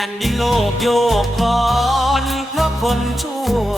ผ่นดินโลกโยกคลอนเพราะคนชั่ว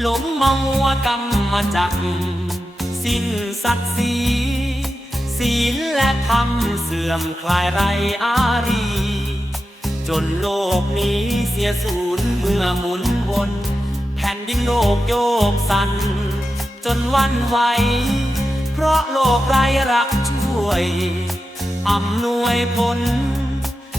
หลงมัวกรรมมาจัก สิ้นศักดิ์ศรีศีลและธรรมเสื่อมคลายไรอารี จนโลกนี้เสียสูญเมื่อหมุนวนแผ่นดินโลกโยกสั่นจนวันไหว เพราะโลกไร้รักช่วยอำนวยผล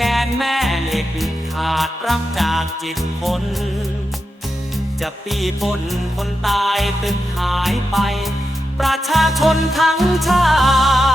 แกนแม่เหล็กขาดรักจากจิตคน จะปีพนคนตายตึกหายไป ประชาชนทั้งชา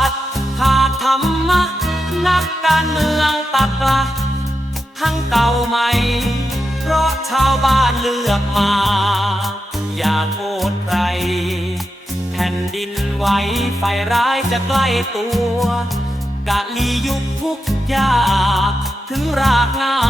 ติ ขาดธรรมะ นักการเมืองตักลักทั้งเก่าใหม่ เพราะชาวบ้านเลือกมา อย่าโทษใคร แผ่นดินไหวไฟร้ายจะใกล้ตัว กะลียุคทุกข์ยา ถึงรากเงา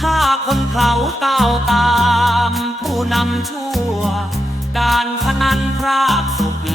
ถ้าคนเขาก้าวตาม ผู้นำชั่วการพนันพรากสุข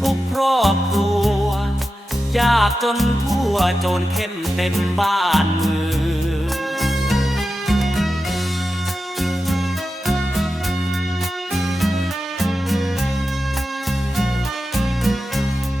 ทุกครอบครัวยากจนทั่วโจรเข้มเต็มบ้านเมือง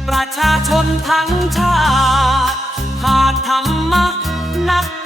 ประชาชนทั้งชาติ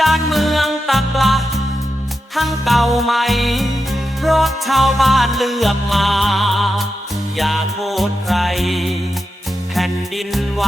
การเมืองตักละทั้งเก่าใหม่เพราะชาวบ้านเลือกมา อย่าโทษใคร แผ่นดินไหว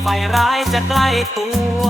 ไฟร้ายจะใกล้ตัว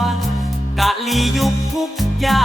กะลียุคทุกยา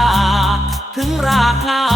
ถึงรากเหงา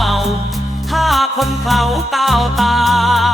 ถ้าคนเขาก้าวตา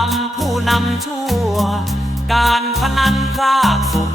ม ผู้นำชั่ว การพนันพรากสุข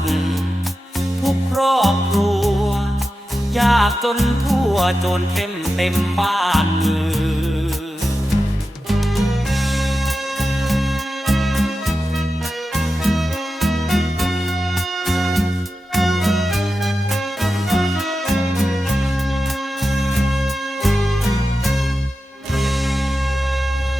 ทุกครอบครัว ยากจนทั่วจนเข้มเต็มบ้าน